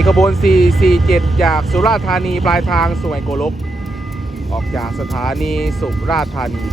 นี่ขบวน 447 จากสุราษฎร์ธานีปลายทางสวยโกลก ออกจากสถานีสุราษฎร์ธานี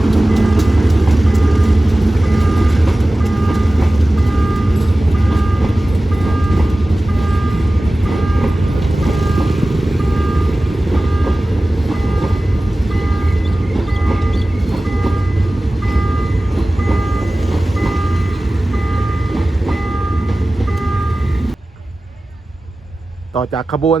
ต่อจากขบวน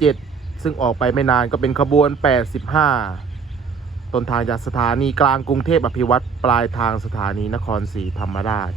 447 ซึ่งออกไปไม่นานก็เป็นขบวน 85 ต้นทางจากสถานีกลางกรุงเทพอภิวัตรปลายทางสถานีนครศรีธรรมราช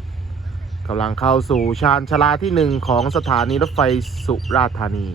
กำลังเข้าสู่ชานชาลาที่หนึ่งของสถานีรถไฟสุราษฎร์ธานี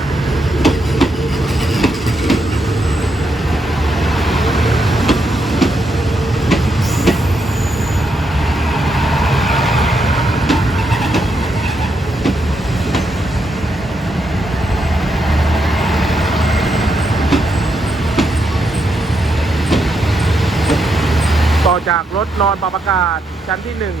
ที่หนึ่ง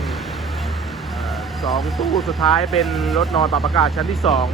สองตู้สุดท้ายเป็นรถนอนปรับอากาศชั้นที่สอง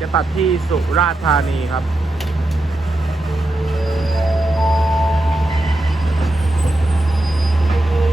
จะตัดที่สุราษฎร์ธานีครับ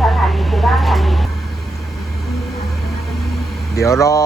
สถานีสุราษฎร์ธานีเดี๋ยวรอ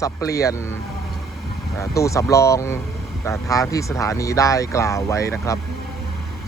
สับเปลี่ยนตู้สำรองแต่ทางที่สถานีได้กล่าวไว้นะครับ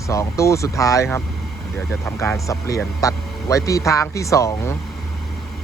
สองตู้สุดท้ายครับ เดี๋ยวจะทำการสับเปลี่ยนตัด ไว้ที่ทางที่สอง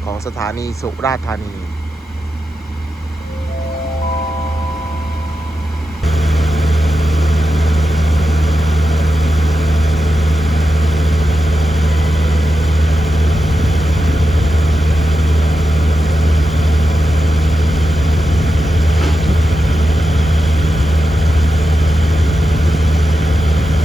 ของสถานีสุราษฎร์ธานี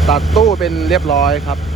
ตัดตู้เป็นเรียบร้อยครับ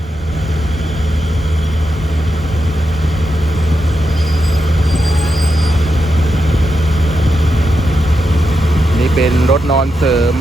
เป็นรถนอนเสริม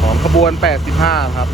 ของขบวน 85 ครับ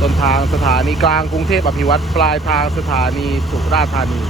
ต้นทางสถานีกลางกรุงเทพอภิวัตรปลายทางสถานีสุราษฎร์ธานี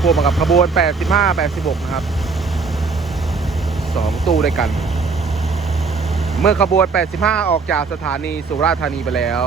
พ่วงมากับขบวน 85 86 นะครับสองตู้ด้วยกัน เมื่อขบวน 85 ออกจากสถานีสุราษฎร์ธานีไปแล้ว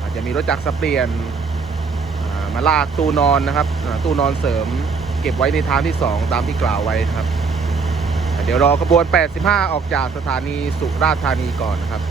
อาจจะมีรถจักรสเปลี่ยนมาลากตู้นอนนะครับตู้นอนเสริม เก็บไว้ในทางที่ 2 ตามที่กล่าวไว้ครับ ดี๋ยวรอขบวน 85 ออกจากสถานีสุราษฎร์ธานีก่อนนะครับ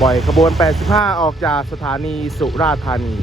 ปล่อยขบวน 85 ออกจากสถานีสุราษฎร์ธานี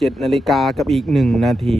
7นาฬิกากับอีก 1 นาที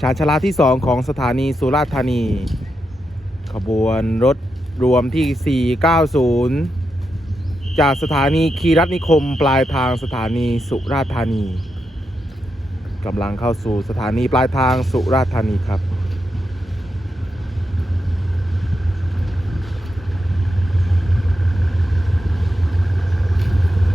ชานชาลาที่ 2 ของสถานีสุราษฎร์ธานี ขบวนรถรวมที่ 490 จากสถานีคีรัตนิคมปลายทางสถานีสุราษฎร์ธานีกำลังเข้าสู่สถานีปลายทางสุราษฎร์ธานีครับ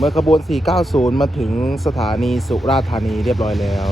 เมื่อ ขบวน 490 มาถึงสถานีสุราษฎร์ธานีเรียบร้อยแล้ว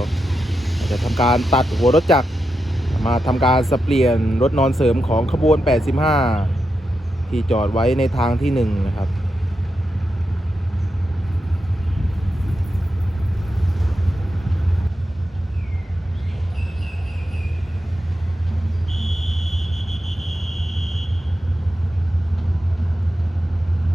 จะทำการตัดหัวรถจักรมาทำการสเปลี่ยนรถนอนเสริมของขบวน 85 ที่จอดไว้ในทางที่ 1 นะครับ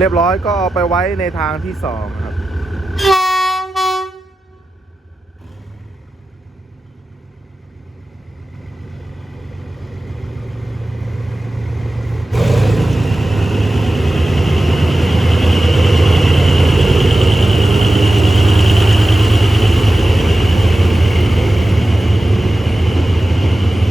เรียบร้อยก็เอาไปไว้ในทางที่2ครับ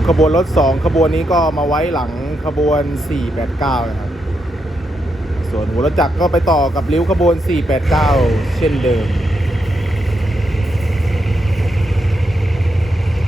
องขบ วนรถ 2 ขบวนนี้ก็มาไว้หลังขบวน 489 นะครับ ส่วนหัวรถจักรก็ไปต่อกับริ้วขบวน 489 เช่นเดิม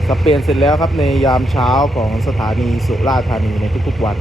สับเปลี่ยนเสร็จแล้วครับในยามเช้าของสถานีสุราษฎร์ธานีในทุกๆวัน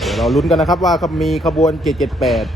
เดี๋ยวเราลุ้นกันนะครับว่ามีขบวน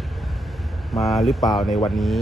778 มาหรือเปล่าในวันนี้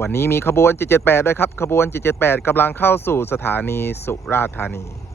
วันนี้มีขบวน 778 ด้วยครับ ขบวน 778 กำลังเข้าสู่สถานีสุราษฎร์ธานี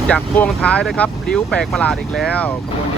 ถจากพ่วงท้ายนะครับริ้วแปลกประหลาดอีกแล้ว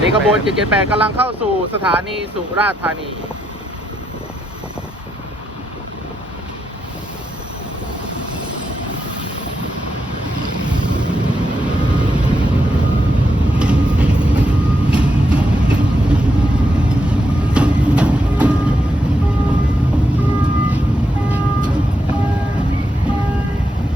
นี่ขบวน778กำลังเข้าสู่สถานีสุราษฎร์ธานี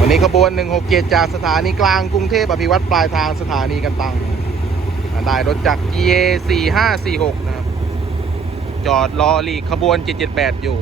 วันนี้ขบวน 167 จากสถานีกลางกรุงเทพอภิวัตรปลายทางสถานีกันตังได้รถจาก GA 4546 นะครับ จอดรอหลีกขบวน 778 อยู่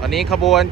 วันนี้ขบวน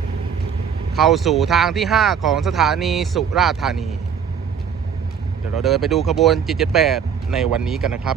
778 เข้าสู่ทางที่ 5 ของสถานีสุราษฎร์ธานี เดี๋ยวเราเดินไปดูขบวน 778 ในวันนี้กันนะครับ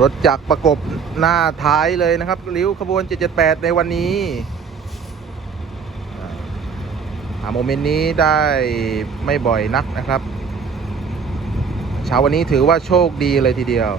รถจักรประกบหน้าท้ายเลยนะครับริ้วขบวน 778 ในวันนี้ โมเมนต์นี้ได้ไม่บ่อยนักนะครับ เช้าวันนี้ถือว่าโชคดีเลยทีเดียว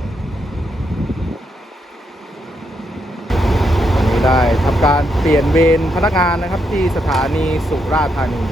วันนี้ได้ทำการเปลี่ยนเวรพนักงานนะครับที่สถานีสุราษฎร์ธานี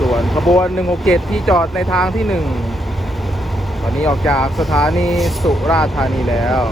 ส่วนขบวน 167 ที่จอดในทางที่ 1 ตอนนี้ออกจากสถานีสุราษฎร์ธานีแล้ว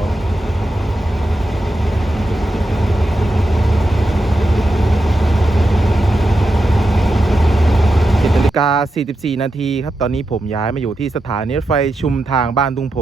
7นาฬิกา44 นาทีครับ ตอนนี้ผมย้ายมาอยู่ที่สถานีรถไฟชุมทางบ้านทุ่งโพ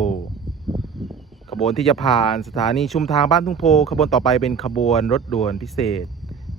ขบวนที่จะผ่านสถานีชุมทางบ้านทุ่งโพ ขบวนต่อไปเป็นขบวนรถด่วนพิเศษ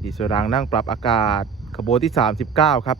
ดิสรางนั่งปรับอากาศ ขบวนที่ 39 ครับ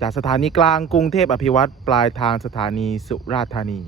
จากสถานีกลางกรุงเทพอภิวัตรปลายทางสถานีสุราษฎร์ธานี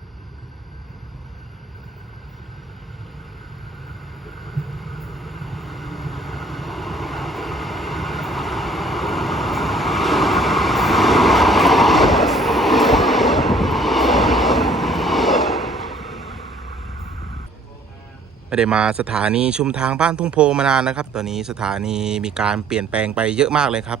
ได้มาสถานีชุมทางบ้านทุ่งโพมานานนะครับ ตอนนี้สถานีมีการเปลี่ยนแปลงไปเยอะมากเลยครับ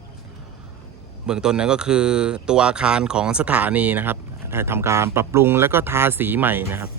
เบื้องต้นนั้นก็คือตัวอาคารของสถานีนะครับได้ทำการปรับปรุงแล้วก็ทาสีใหม่นะครับ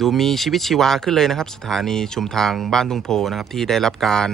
ดูมีชีวิตชีวาขึ้นเลยนะครับ สถานีชุมทางบ้านทุ่งโพนะครับ ที่ได้รับการ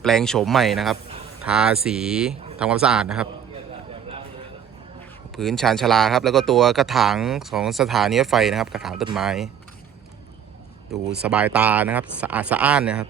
แปลงโฉมใหม่นะครับ ทาสีทำความสะอาดนะครับ พื้นชานชลาครับ แล้วก็ตัวกระถางของสถานีรถไฟนะครับ กระถางต้นไม้ ดูสบายตานะครับ สะอาดสะอ้านนะครับ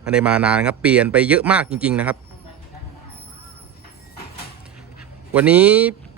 ไม่ได้มานานครับ เปลี่ยนไปเยอะมากจริง ๆ นะครับ วันนี้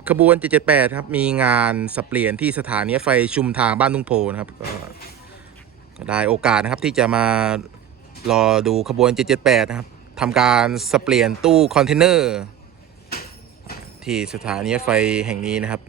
ขบวน 778 ครับ มีงานสับเปลี่ยนที่สถานีรถไฟชุมทางบ้านทุ่งโพนะครับ ก็ได้โอกาสนะครับที่จะมารอดูขบวน 778 นะครับ ทำการสเปลี่ยนตู้คอนเทนเนอร์ที่สถานีไฟแห่งนี้นะครับ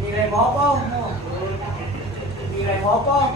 มีอะไรบอกป้องมีอะไรบอกป้อง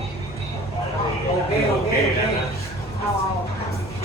โอเคโอเคเอาเอา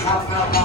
เอาเอา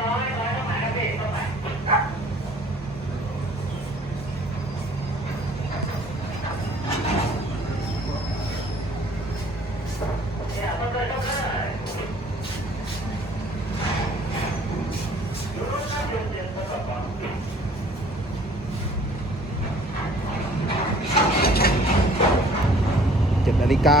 กา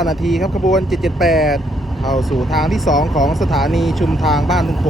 59 นาทีครับขบวน 778 เข้าสู่ทางที่ 2 ของสถานีชุมทางบ้านทุ่งโ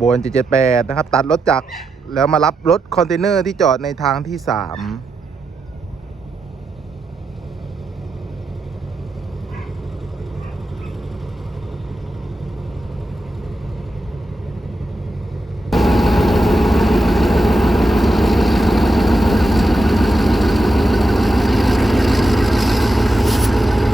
พวน778 นะครับ ตัดรถจักรแล้วมารับรถคอนเทนเนอร์ที่จอดในทางที่ 3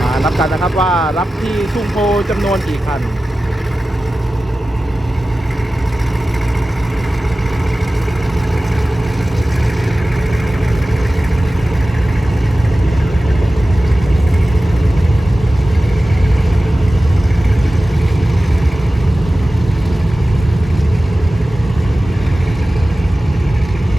มารับกันนะครับว่ารับที่ทุ่งโพจำนวนกี่คัน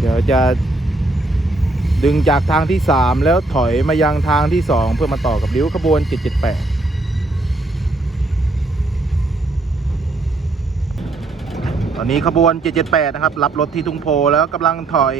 เดี๋ยว จะดึงจากทางที่ 3 แล้วถอยมายังทางที่ 2 เพื่อมาต่อกับริ้วขบวน 778ตอนนี้ขบวน 778 นะครับ รับรถที่ทุ่งโพแล้วกำลังถอย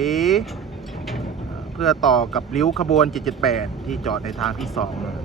เพื่อต่อกับริ้วขบวน 778 ที่จอดในทางที่ 2นะครับ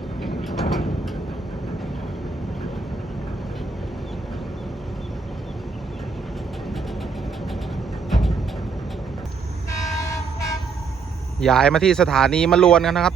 ย้ายมาที่สถานีมะลวนกันนะครับ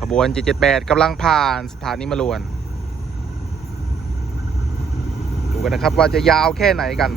ขบวน 778กำลังผ่านสถานีมะลวน ดูกันนะครับว่าจะยาวแค่ไหนกัน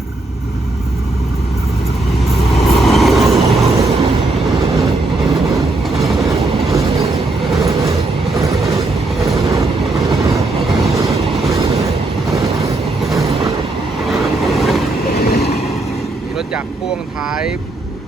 รถจักรพ่วงท้าย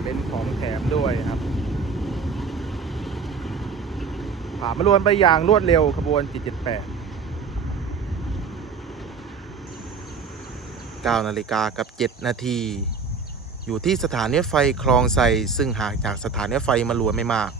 เป็นของแถมด้วยครับ ผ่ามารวนไปอย่างรวดเร็วขบวน 778 9นาฬิกากับ 7 นาที อยู่ที่สถานีรถไฟคลองไซซึ่งห่างจากสถานีรถไฟมาลวนไม่มาก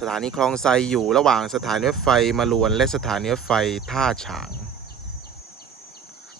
สถานีคลองไซอยู่ระหว่างสถานีรถไฟมาลวนและสถานีรถไฟท่าฉาง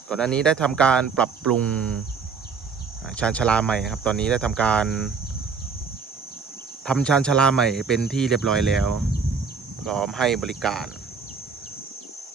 ก่อนหน้านี้ได้ทำการปรับปรุงชานชาลาใหม่นะครับ ตอนนี้ได้ทำการทำชานชาลาใหม่เป็นที่เรียบร้อยแล้ว พร้อมให้บริการ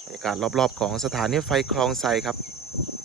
บรรยากาศรอบๆ ของสถานีไฟคลองไซครับ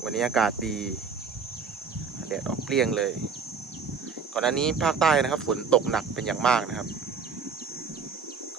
วันนี้อากาศดีแดดออกเปรี้ยงเลย ก่อนหน้านี้ภาคใต้นะครับ ฝนตกหนักเป็นอย่างมากนะครับ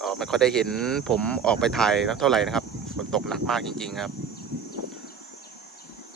ก็ไม่ค่อยได้เห็นผมออกไปถ่ายนักเท่าไหร่นะครับ ฝนตกหนักมากจริง ๆครับ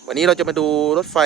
วันนี้เราจะมาดูรถไฟ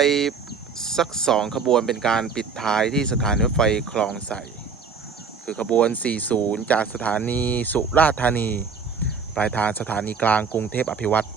สักสองขบวนเป็นการปิดท้ายที่สถานีรถไฟคลองใส คือขบวน 40 จากสถานีสุราษฎร์ธานี ปลายทางสถานีกลางกรุงเทพอภิวัตร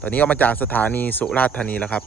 ตอนนี้ออกมาจากสถานีสุราษฎร์ธานีแล้วครับ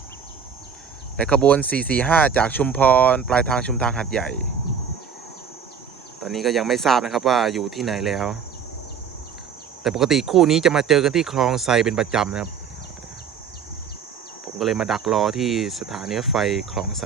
และขบวน 445 จากชุมพร ปลายทางชุมทางหัดใหญ่ ตอนนี้ก็ยังไม่ทราบนะครับว่าอยู่ที่ไหนแล้ว แต่ปกติคู่นี้จะมาเจอกันที่คลองไซเป็นประจำนะครับ ผมก็เลยมาดักรอที่สถานีรถไฟคลองไส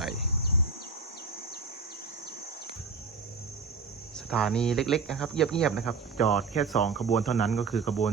ถานีเล็ก ๆ นะครับเงียบๆนะครับ จอดแค่ 2 ขบวนเท่านั้นก็คือขบวน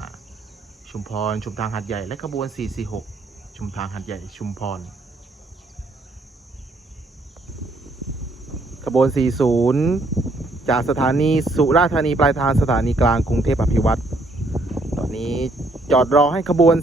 445 ชุมพร ชุมทางหัดใหญ่และขบวน 446 ชุมทางหัดใหญ่ชุมพร ขบวน 40 จากสถานีสุราษฎร์ธานีปลายทางสถานีกลางกรุงเทพอภิวัตรตอนนี้จอดรอให้ขบวน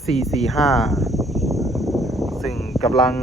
445 ซึ่งกำลัง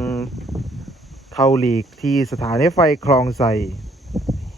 เข้าหลีกที่สถานีไฟคลองไซ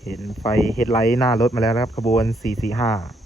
เห็นไฟเฮดไลท์หน้ารถมาแล้วนะครับขบวน 445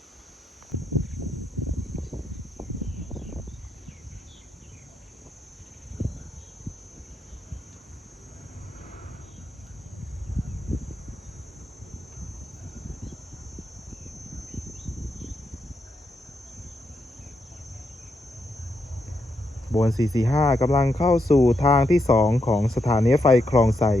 ข บวน 445กำลังเข้าสู่ทางที่ 2 ของสถานีไฟคลองไซข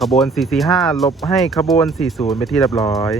ขบวน 445 หลบให้ขบวน 40 ไปนที่เรียบร้อย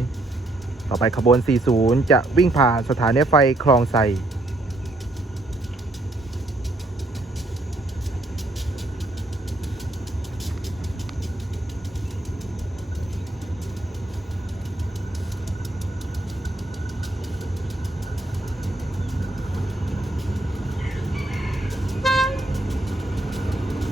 ต่อไปขบวน 40 จะวิ่งผ่านสถานีไฟคลองไซเ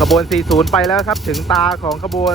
ขบวน 40 ไปแล้วครับ ถึงตาของขบวน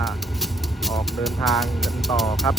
445 ออกเดินทางกันต่อครับ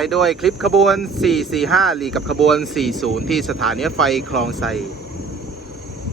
ายด้วยคลิปขบวน 445 หลีกับขบวน 40 ที่สถานีไฟคลองไซ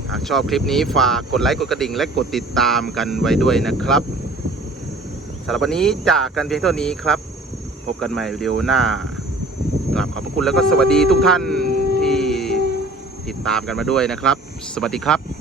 หากชอบคลิปนี้ฝากกดไลค์กดกระดิ่ง และกดติดตามกันไว้ด้วยนะครับสำหรับวันนี้จากกันเพียงเท่านี้ครับ พบกันใหม่วิดีโอหน้ากราบขอบพระคุณแล้วก็สวัสดีทุกท่านที่ติดตามกันมาด้วยนะครับ สวัสดีครับ